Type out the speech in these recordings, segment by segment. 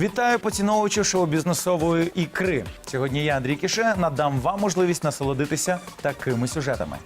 Вітаю поціновувачів шоу-бізнесової ікри. Сьогодні я, Андрій Кіше, надам вам можливість насолодитися такими сюжетами.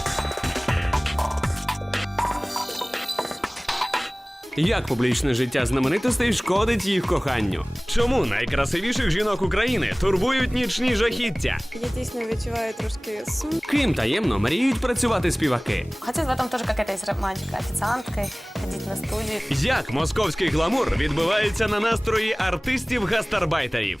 Як публічне життя знаменитостей шкодить їх коханню? Чому найкрасивіших жінок України турбують нічні жахіття? Я дійсно відчуваю трошки сум. Ким таємно мріють працювати співаки? Хотя в этом тоже какая-то есть романтика. Официанткой, ходить на студию. Як московський гламур відбивається на настрої артистів-гастарбайтерів?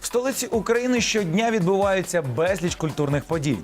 В столиці України щодня відбуваються безліч культурних подій.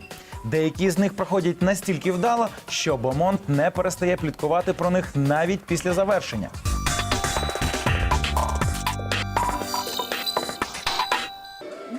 Деякі з них проходять настільки вдало, що Бомонд не перестає пліткувати про них навіть після завершення.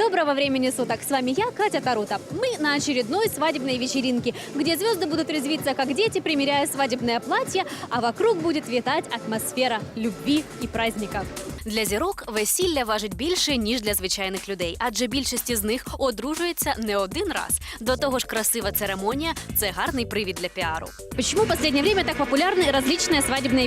Доброго времени суток! С вами я, Катя Тарута. Мы на очередной свадебной вечеринке, где звезды будут резвиться как дети, примеряя свадебное платье, а вокруг будет витать атмосфера любви и праздника. Для зірок весілля важить більше ніж для звичайних людей, адже більшість із них одружується не один раз. До того ж, красива церемонія це гарний привід для піару. Почему в последнее время так популярны различные свадебные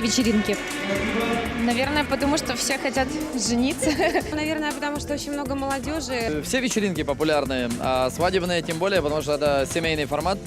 вечеринки? Наверное, потому что все хотят жениться. Наверное, потому что очень много молодежи. Все вечеринки популярны, а свадебные тем более, потому что это семейный формат.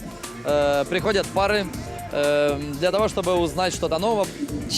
Э, Приходят пары э, для того, чтобы узнать что-то новое,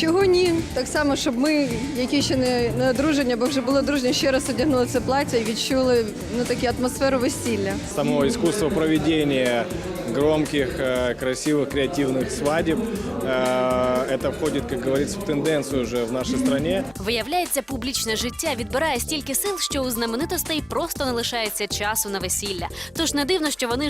Чого ні? Так само, щоб ми, які ще не, не одружені, або вже були одружені, ще раз одягнули це плаття і відчули ну, таку атмосферу весілля. само искусство проведения громких, э, красивых, креативных свадеб. э, Это входит, как говорится, в тенденцию уже в нашей стране. Виявляється, публічне життя відбирає стільки сил, що у знаменитостей просто не лишається часу на весілля. Тож не дивно, що вони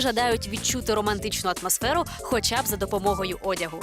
жадають відчути романтичну атмосферу, хоча б за допомогою одягу.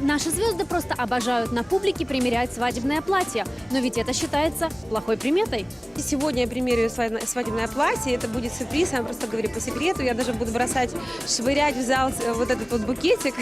Наши звезды просто обожают на публике примерять свадебное платье. Но ведь это считается плохой приметой. Сегодня я примерю свадебное свадебное платье. Это будет сюрприз. Я вам просто говорю по секрету. Я даже буду бросать, швырять в зал э, вот этот вот букетик.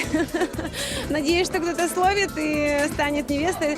Надеюсь, что кто-то словит и станет невестой.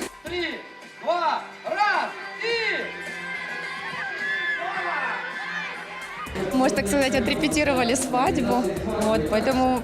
можно так сказать, отрепетировали свадьбу. Вот, поэтому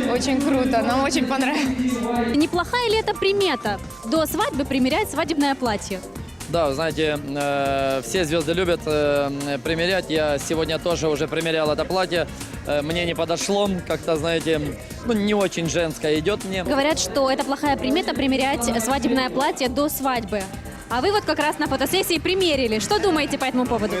очень круто, нам очень понравилось. Неплохая ли это примета? До свадьбы примерять свадебное платье. Да, вы знаете, э, все звезды любят э, примерять. Я сегодня тоже уже примерял это платье. Э, мне не подошло, как-то, знаете, ну, не очень женское идет мне. Говорят, что это плохая примета примерять свадебное платье до свадьбы. А вы вот как раз на фотосессии примерили. Что думаете по этому поводу? Мы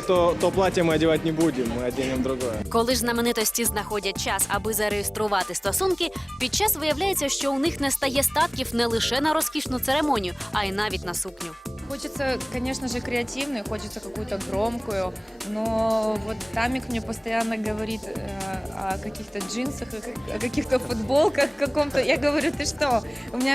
то, то платье мы одевать не будем, мы оденем другое. Коли ж знаменитості знаходять час, аби зареєструвати стосунки, під час виявляється, що у них не стає статків не лише на розкішну церемонію, а й навіть на сукню. Хочется, конечно же, креативную, хочется какую-то громкую, но вот Тамик мне постоянно говорит э, о каких-то джинсах, о как- о каких-то футболках каком-то. Я говорю, ты что? У меня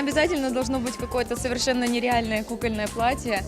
обязательно должно быть какое-то совершенно нереальное кукольное платье,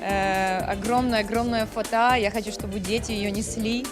э, огромная-огромная фата, я хочу, чтобы дети ее несли.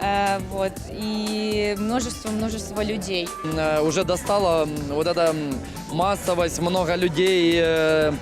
Э, вот, и множество-множество людей. Э, Уже достала м, вот эта м, массовость, много людей, э,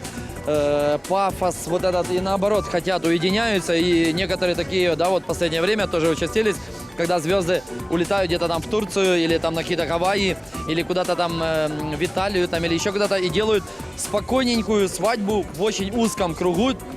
э, пафос, вот этот, и наоборот, хотят, уединяются, и некоторые такие, да, вот в последнее время тоже участились, когда звезды улетают где-то там в Турцию, или там на какие-то Гавайи, или куда-то там э, в Италию, там, или еще куда-то, и делают спокойненькую свадьбу в очень узком кругу, А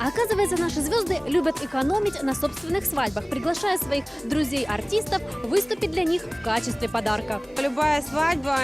оказывается, наши звезды любят экономить на собственных свадьбах, приглашая своих друзей-артистов выступить для них в качестве подарка. Любая свадьба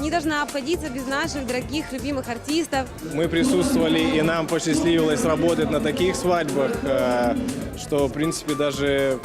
не должна обходиться без наших дорогих, любимых артистов. Мы присутствовали, и нам посчастливилось работать на таких свадьбах, э, что, в принципе, даже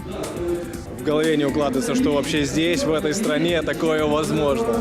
в голове не укладывается, что вообще здесь, в этой стране, такое возможно.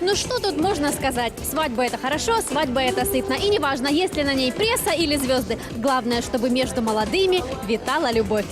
Ну что тут можно сказать? Свадьба это хорошо, свадьба это сытно. И неважно, есть ли на ней пресса или звезды. Главное, чтобы между молодыми витала любовь.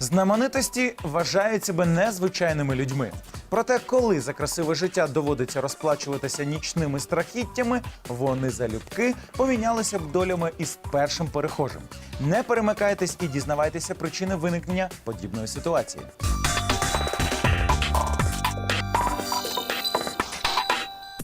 Знаменитості вважають себе незвичайними людьми. Проте, коли за красиве життя доводиться розплачуватися нічними страхіттями, вони залюбки помінялися б долями із першим перехожим. Не перемикайтесь і дізнавайтеся причини виникнення подібної ситуації.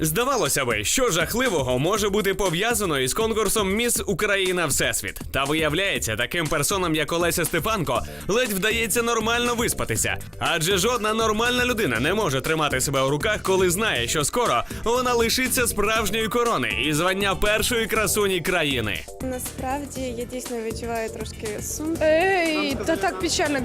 Здавалося би, що жахливого може бути пов'язано із конкурсом Міс Україна Всесвіт. Та виявляється, таким персонам, як Олеся Стефанко, ледь вдається нормально виспатися. Адже жодна нормальна людина не може тримати себе у руках, коли знає, що скоро вона лишиться справжньої корони і звання першої красуні країни. Насправді я дійсно відчуваю трошки сум. Ей, та так печально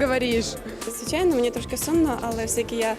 говориш. Звичайно, мені трошки сумно, але все-таки я,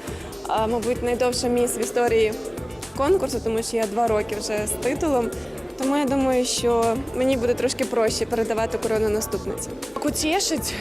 мабуть, найдовша міс в історії конкурсу, тому що я два роки вже з титулом. Тому я думаю, що мені буде трошки проще передавати корону наступниці. Как утешить,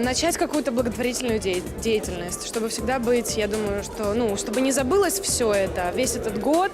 начать какую-то благотворительную де- деятельность, чтобы всегда быть, я думаю, что, ну, чтобы не забылось все это, весь этот год.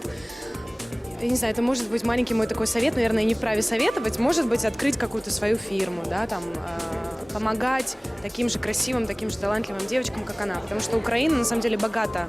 Я не знаю, это может быть маленький мой такой совет, наверное, не вправе советовать, может быть, открыть какую-то свою фирму, да, там, э, помогать таким же красивым, таким же талантливым девочкам, как она, потому что Украина, на самом деле, богата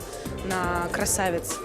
на красавиц.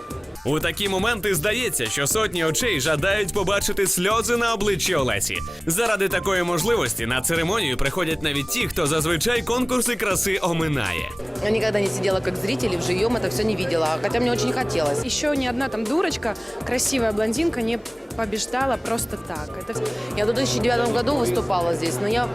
У такі моменти здається, що сотні очей жадають побачити сльози на обличчі Олесі. Заради такої можливості на церемонію приходять навіть ті, хто зазвичай конкурси краси оминає. Я никогда не сидела как зритель и в живьем это все не видела, хотя мне очень хотелось. Еще ни одна там дурочка, красивая блондинка не побеждала просто так. Это Я в 2009 году выступала здесь, но я э,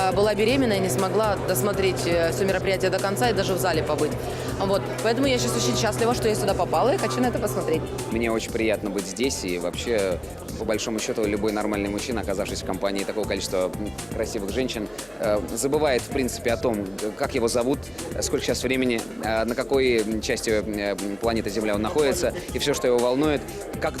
была беременна и не смогла досмотреть все мероприятие до конца и даже в зале побыть. Вот. Поэтому я сейчас очень счастлива, что я сюда попала и хочу на это посмотреть. Мне очень приятно быть здесь и вообще, по большому счету, любой нормальный мужчина, оказавшись в компании такого количества м, красивых женщин, э, забывает, в принципе, о том, как его зовут, сколько сейчас времени, э, на какой м, части э, м, планеты Земля он находится, и все, что его волнует, как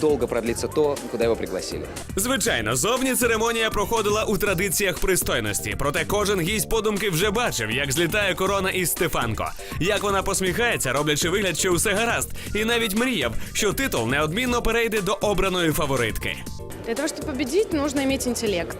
долго продлится то, куда его пригласили. Звичайно, зовні церемонія проходила у традиціях пристойності. Проте кожен гість подумки вже бачив, як злітає корона із Стефанко, як вона посміхається, роблячи вигляд, що все гаразд, і навіть мріяв, що титул неодмінно перейде до обраної фаворитки. Для того, чтобы победить, нужно иметь интеллект.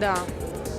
Да.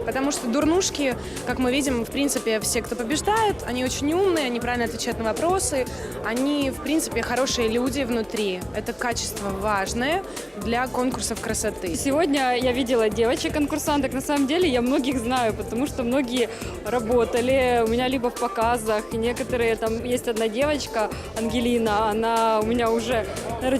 Потому что дурнушки, как мы видим, в принципе, все, кто побеждают, они очень умные, они правильно отвечают на вопросы, они, в принципе, хорошие люди внутри. Это качество важное для конкурсов красоты. Сегодня я видела девочек-конкурсанток. На самом деле я многих знаю, потому что многие работали у меня либо в показах, и некоторые, там есть одна девочка, Ангелина, она у меня уже, наверное,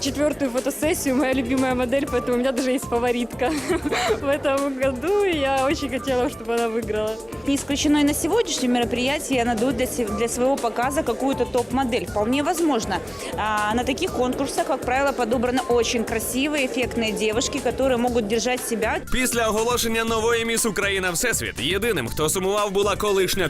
четвертую фотосессию, моя любимая модель, поэтому у меня даже есть фаворитка в этом году, и я очень хотела, чтобы она выиграла. Не исключено и на сегодняшнем мероприятии она дает для, се- для своего показа какую-то топ-модель. Вполне возможно. А, на таких конкурсах, как правило, подобраны очень красивые, эффектные девушки, которые могут держать себя Після оголошення нової міс Україна Всесвіт єдиним, хто сумував, була колишня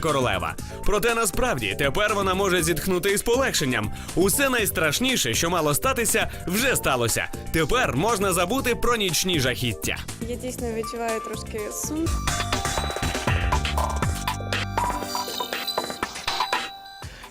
королева. Проте насправді тепер вона може зітхнути із полегшенням. Усе найстрашніше, що мало статися, вже сталося. Тепер можна забути про нічні жахіття. Я дійсно відчуваю трошки сум.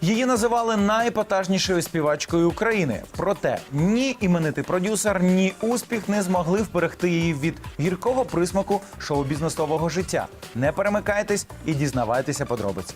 Її називали найепатажнішою співачкою України. Проте ні іменитий продюсер, ні успіх не змогли вберегти її від гіркого присмаку шоу-бізнесового життя. Не перемикайтесь і дізнавайтеся подробиці.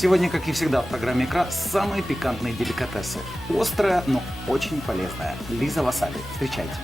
Сегодня, как и всегда в программе «Икра», самые пикантные деликатесы. Острая, но очень полезная. Лиза Васаби. Встречайте.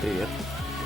Привет.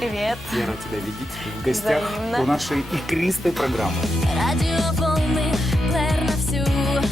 Привет. Я рад тебя видеть в гостях Взаимно. у нашей икристой программы.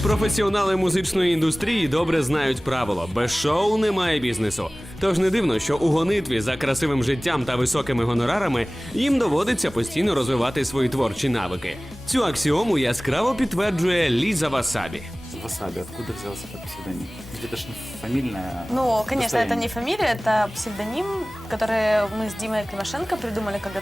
Професіонали музичної індустрії добре знають правило: без шоу немає бізнесу. Тож не дивно, що у гонитві за красивим життям та високими гонорарами їм доводиться постійно розвивати свої творчі навики. Цю аксіому яскраво підтверджує Ліза Васабі. Васаби, откуда взялся этот псевдоним? Ведь это ж не фамильная. Ну, конечно, это не фамилия, это псевдоним, который мы с Димой Климашенко придумали, когда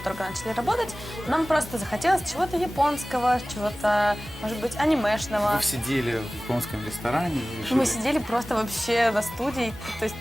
только начали работать. Нам просто захотелось чего-то японского, чего-то, может быть, анимешного. Вы сидели в японском ресторане и решили... Мы сидели просто вообще на студии, то есть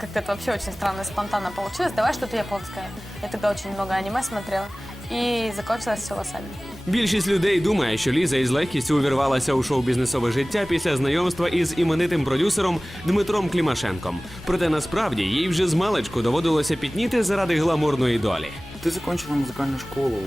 как-то это вообще очень странно и спонтанно получилось. Давай что-то японское. Я тогда очень много аниме смотрела. И закончилось все васаби. Більшість людей думає, що Ліза із легкістю увірвалася у шоу-бізнесове життя після знайомства із іменитим продюсером Дмитром Клімашенком. Проте насправді їй вже з маличку доводилося пітніти заради гламурної долі. Ты закончила музыкальную школу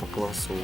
по классу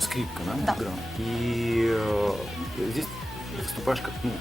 скрипка, да? Да. игра? И э, здесь выступаешь как ну,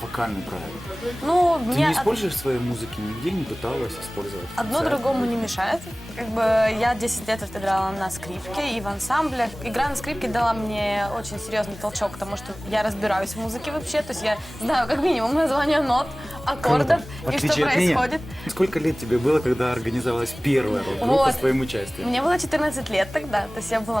вокальный проект. Ну, Ты не используешь в своей музыке нигде, не пыталась использовать? одно другому не мешает. Как бы я 10 лет отыграла на скрипке и в ансамблях. Игра на скрипке дала мне очень серьезный толчок к тому, что я разбираюсь в музыке вообще. То есть я знаю как минимум название нот, аккордов и что от меня. происходит. Сколько лет тебе было, когда организовалась первая рок-группа Вот. с твоим участием? Мне было 14 лет тогда, то есть я была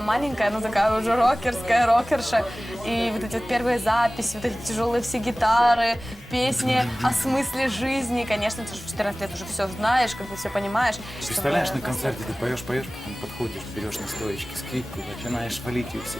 маленькая, но такая уже рокерская, рокерша. И вот эти вот первые записи, вот эти тяжелые все гитары, песни о смысле жизни. Конечно, ты же в 14 лет уже все знаешь, как бы все понимаешь. чтобы- Представляешь, на концерте ты поешь, поешь, потом подходишь, берешь на стоечке скрипку, начинаешь валить и все.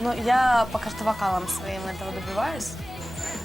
Ну, я пока что вокалом своим этого добиваюсь.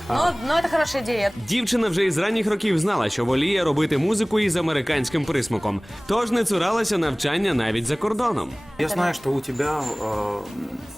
Но, но это хорошая идея. Дівчина вже із ранніх років знала, що воліє робити музику із американським присмаком, тож не цуралася навчання навіть за кордоном. Я знаю, что у тебя э,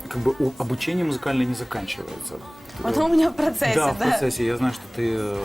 как бы у- обучение музыкальное не заканчивается. Вот у меня в процессе, да, да. в процессе. Я знаю, что ты э,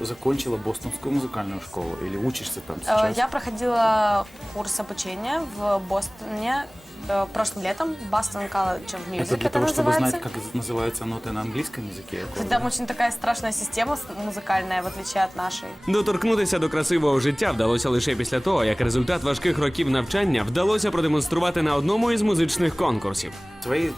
закончила Бостонскую музыкальную школу или учишься там Э, сейчас. Я проходила курс обучения в Бостоне э, прошлым летом, Boston College of Music Это для это того, чтобы называется. знать, как называются ноты на английском языке. я понял. Там очень такая страшная система с- музыкальная, в отличие от нашей. Доторкнутися до красивого життя вдалося лише після того, як результат важких років навчання вдалося продемонструвати на одному із музичних конкурсів. В своей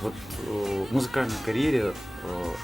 вот, э, музыкальной карьере э,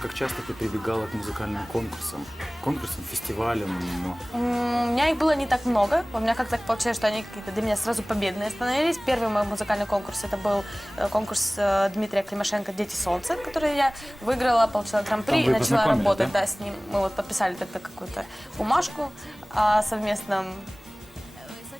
как часто ты прибегала к музыкальным конкурсам? Конкурсам, фестивалям? ну, М, У меня их было не так много. У меня как-то так получилось, что они какие-то для меня сразу победные становились. Первый мой музыкальный конкурс это был э, конкурс э, Дмитрия Климашенко «Дети солнца», который я выиграла, получила гран-при Там и вы начала познакомились, работать да? да, с ним. Мы вот подписали тогда какую-то бумажку о совместном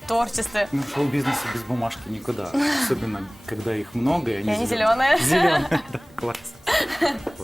творчестве. Ну, в шоу-бизнесе без бумажки никуда. Особенно, когда их много, и они, И они зелёные. зеленые. Зеленые, да, класс.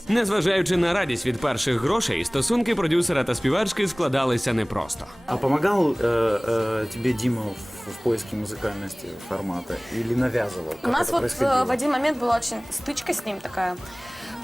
Незважаючи на радість від перших грошей, стосунки продюсера та співачки складалися непросто. А помогал э, э, тебе Дима в, в поиске музыкальности формата или навязывал? У Как нас это вот происходило? э, в один момент была очень стычка с ним такая.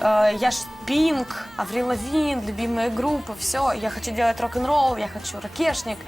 Э, Я ж Пинк, Аврил Лавин, любимые группы, все, я хочу делать рок-н-ролл, я хочу ракешник.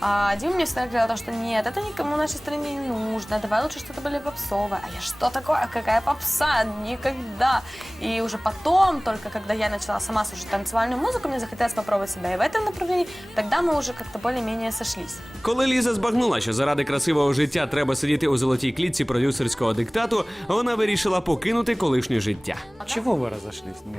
А Дима мне всегда говорил, что нет, это никому в нашей стране не нужно, давай лучше что-то более попсовое. А я что такое, какая попса, никогда. И уже потом, только когда я начала сама слушать танцевальную музыку, мне захотелось попробовать себя и в этом направлении, тогда мы уже как-то более-менее сошлись. Коли Ліза збагнула, що заради красивого життя треба сидіти у золотій клітці продюсерського диктату, вона вирішила покинути колишнє життя. Чего вы разошлись? Ну,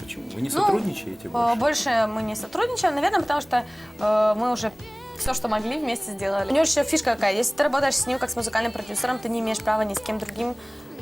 вот почему? Вы не Ну, сотрудничаете Э, больше? Больше мы не сотрудничаем, наверное, потому что э, мы уже все, что могли, вместе сделали. У него еще фишка какая. Если ты работаешь с ним как с музыкальным продюсером, ты не имеешь права ни с кем другим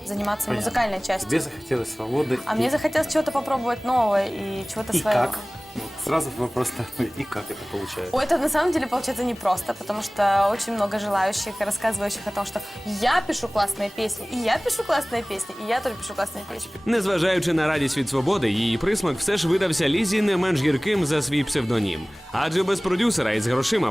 заниматься Понятно. музыкальной частью. Тебе захотелось свободы. А и- мне захотелось чего-то попробовать нового и чего-то И своего. как? Вот сразу вопрос такой, и как это получается? Ой, это на самом деле получается непросто, потому что очень много желающих, и рассказывающих о том, что я пишу классные песни, и я пишу классные песни, и я тоже пишу классные песни. Незважаючи на радість від свободи, її присмак все ж видався Лізі не менш гірким за свій псевдонім. Адже без продюсера із грошима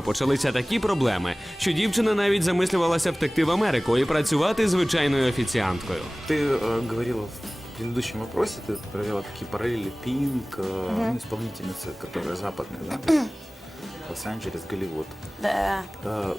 почалися такі проблеми, що дівчина навіть замислювалася втекти в Америку і працювати звичайною офіціанткою. Ты э, говорила в предыдущем вопросе, ты провела такие параллели Пинк, э, ну, исполнительница, которая западная, да? то есть Лос-Анджелес, Голливуд. Да. Э,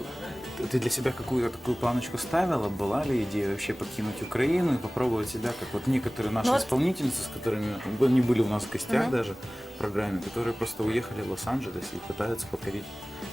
Ты для себя какую-то такую планочку ставила? Была ли идея вообще покинуть Украину и попробовать себя, как вот некоторые наши Ну вот- исполнительницы, с которыми они были у нас в гостях Мгм. даже в программе, которые просто уехали в Лос-Анджелес и пытаются покорить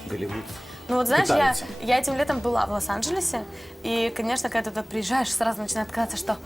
Голливуд? Ну вот знаешь, я, я этим летом была в Лос-Анджелесе, и, конечно, когда ты туда приезжаешь, сразу начинает казаться, что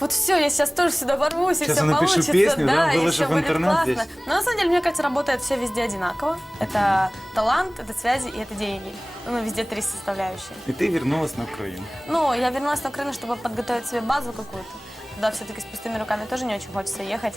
вот все, я сейчас тоже сюда ворвусь, и Сейчас все я напишу получится, песню, да, да, и выложу все в будет интернет классно. здесь. Но на самом деле, мне кажется, работает все везде одинаково. Это талант, это связи и это деньги. Ну, везде три составляющие. И ты вернулась на Украину. Ну, я вернулась на Украину, чтобы подготовить себе базу какую-то. Туда все-таки с пустыми руками тоже не очень хочется ехать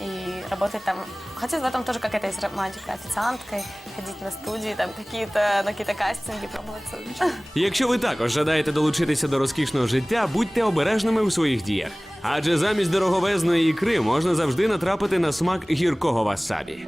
и работать там. Хотя в этом тоже какая-то есть романтика. Официанткой, ходить на студии, там какие-то, на какие-то кастинги пробоваться. Якщо ви також жадаєте долучитися до розкішного життя, будьте обережними у своїх діях. Адже замість дороговезної ікри можна завжди натрапити на смак гіркого васабі.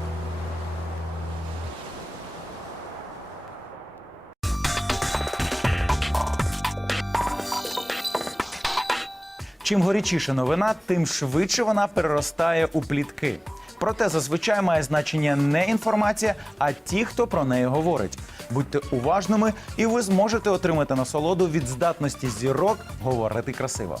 Чим горячіша новина, тим швидше вона переростає у плітки. Проте зазвичай має значення не інформація, а ті, хто про неї говорить. Будьте уважними, і ви зможете отримати насолоду від здатності зірок говорити красиво.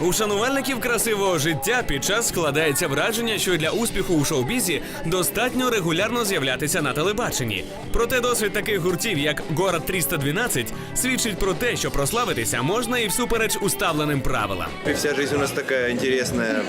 У шанувальників красивого життя під час складається враження, що для успіху у шоу-бізі достатньо регулярно з'являтися на телебаченні. Проте досвід таких гуртів, як Город 312, свідчить про те, що прославитися можна і всупереч уставленим правилам. Вся жизнь у нас такая интересная.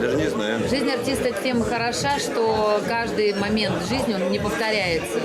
Даже не знаю. Жизнь артиста тем хороша, что каждый момент жизни он не повторяется.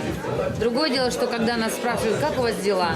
Другое дело, что когда нас спрашивают, как у вас дела,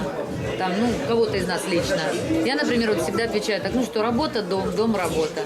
там, ну, кого-то из нас лично, я, например, вот всегда отвечаю так, ну что, работа, дом, дом, работа.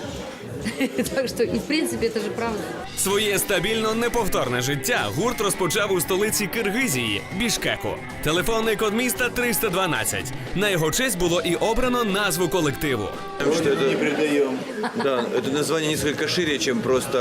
Так что, и в принципе, это же правда. Своє стабільно неповторне життя гурт розпочав у столиці Киргизії Бішкеку. Телефонний код міста 312. На його честь було і обрано назву колективу. Потому что это, не придаем. Да, это название несколько шире, чем просто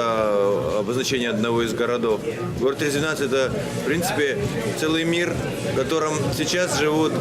обозначение одного из городов. Город 312 это, в принципе, целый мир, в котором сейчас живут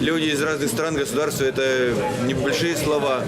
люди из разных стран, государств. Это небольшие слова.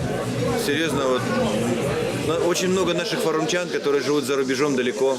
Серьезно, вот на- очень много наших форумчан, которые живут за рубежом далеко.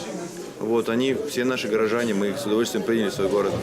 Вот, они все наши горожане, мы их с удовольствием приняли в свой город.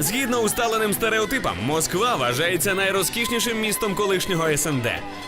Згідно усталеним стереотипам, Москва вважається найрозкішнішим містом колишнього СНД.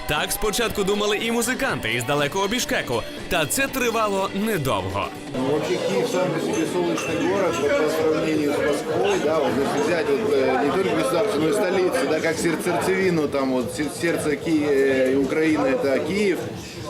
Так спочатку думали і музиканти із далекого Бішкеку, та це тривало недовго. Ну, вообще Киев сам по себе солнечный город вот по сравнению с Москвой, да, вот если взять вот, э, не только государство, но и столицу, да, как сер- сердцевину, там вот сер- сердце Ки- э, Украины это Киев,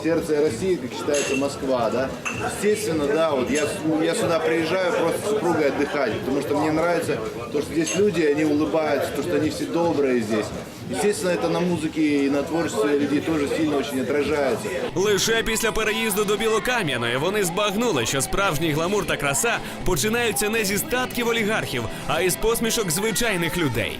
сердце России, как считается, Москва, да. Естественно, да, вот я, с- я сюда приезжаю просто с супругой отдыхать, потому что мне нравится то, что здесь люди, они улыбаются, то, что они все добрые здесь. Естественно, это на музыке и на творчестве людей тоже сильно очень отражается. Лише після переїзду до Білокам'яної вони збагнули, що справжній гламур та краса починаються не зі статків олігархів, а із посмішок звичайних людей.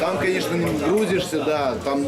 Там, конечно, не грузишься, да, там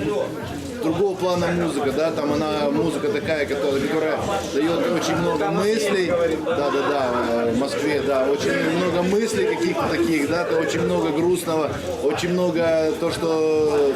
другого плана музыка, да, там она музыка такая, которая, которая дает очень много мыслей, да, да, да, э, в Москве, да, очень много мыслей каких-то таких, да, то очень много грустного, очень много то, что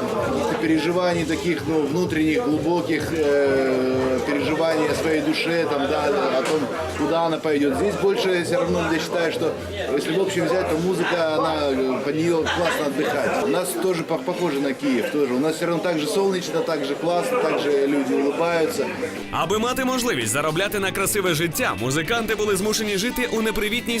каких-то переживаний таких, ну, внутренних, глубоких э, переживаний о своей душе, там, да, о том, куда она пойдет. Здесь больше все равно я считаю, что если в общем взять, то музыка, она э, под нее классно отдыхать. У нас тоже по- похоже на Киев, тоже. У нас все равно так же солнечно, так же классно, так же люди улыбаются. Аби мати можливість заробляти на красиве життя, музиканти були змушені жити у непривітній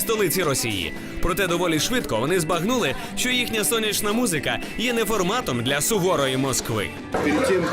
столиці Росії. Проте доволі швидко вони збагнули, що їхня сонячна музика є не форматом для суворої Москви. Перед тем,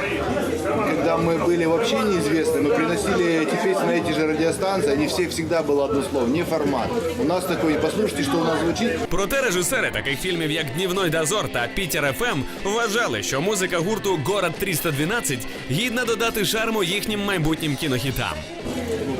когда мы были вообще неизвестны, мы приносили эти песни на эти же радиостанции, они все всегда было одно слово, не формат. У нас такой, послушайте, что у нас звучит, Проте режисери таких фільмів, як Днівной дозор та Пітер ФМ, вважали, що музика гурту Город 312 гідна додати шарму їхнім майбутнім кінохітам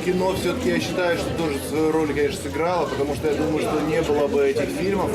Ну, кино все-таки я считаю, что тоже свою роль, конечно, сыграло, потому что я думаю, что не было бы этих фильмов,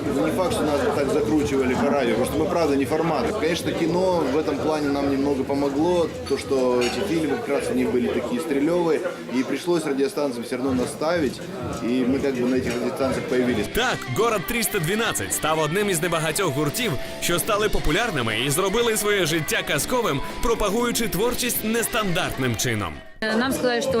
ну, не факт, что нас бы так закручивали по радио, потому что мы, правда, не форматы. Конечно, кино в этом плане нам немного помогло, то, что эти фильмы как раз они были такие стрелевые, и пришлось радиостанциям все равно наставить, и мы как бы на этих радиостанциях появились. Так, Город 312 став одним із небагатьох гуртів, що стали популярними і зробили своє життя казковим, пропагуючи творчість нестандартним чином. Э, Нам сказали, что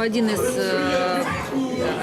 один из, э,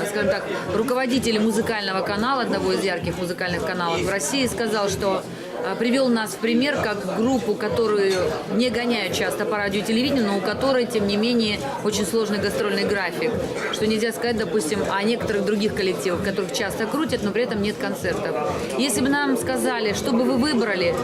скажем так, руководителей музыкального канала, одного из ярких музыкальных каналов в России, сказал, что э, привел нас в пример как группу, которую не гоняют часто по радио и телевидению, но у которой, тем не менее, очень сложный гастрольный график. Что нельзя сказать, допустим, о некоторых других коллективах, которых часто крутят, но при этом нет концертов. Если бы нам сказали, что бы вы выбрали,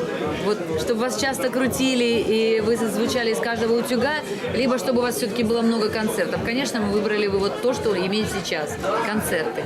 вот, чтобы вас часто крутили и вы звучали из каждого утюга, либо чтобы у вас все-таки было много концертов. Конечно, мы выбрали бы вот то, что имеет сейчас – концерты.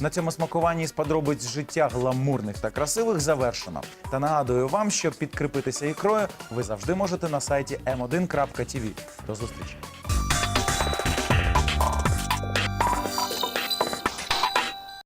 На цьому смакуванні з подробиць життя гламурних та красивих завершено. Та нагадую вам, що підкріпитися ікрою ви завжди можете на сайті m1.tv. До зустрічі!